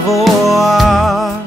voa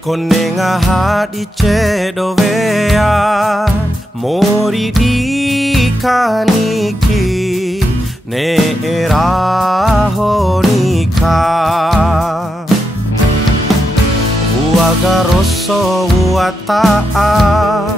Konenga hadice dovea Mori di kaniki Ne eraho nika Uaga rosso uataa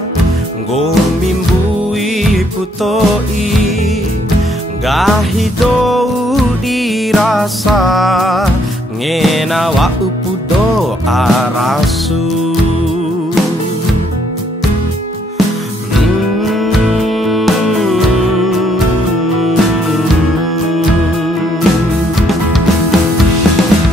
Gombimbui putoi. Gahidou dirasa Ngena wa upudo arasu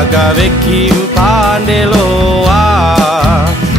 raga vecchi pandeloa,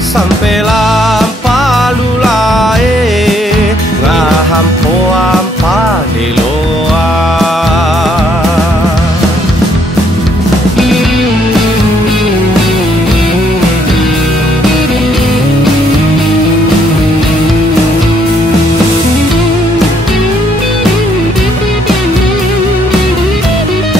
sampelar.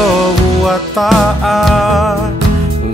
Rosso vuataa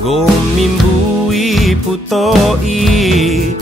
Gomimbui putoi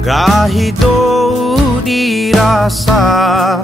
Gahidou dirasa.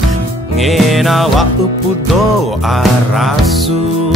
Ngena wa upudo arasu.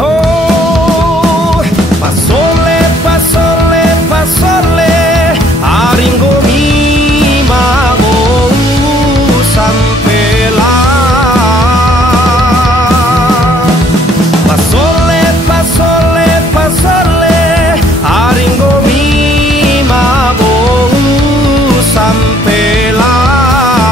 Oh,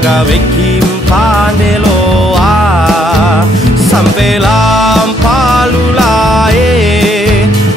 gawekkim paneloa sampelam palulae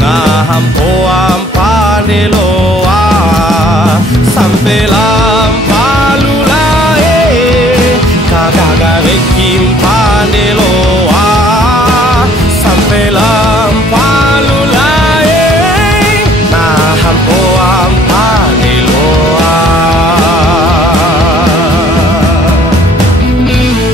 ngaham poam paneloa sampelam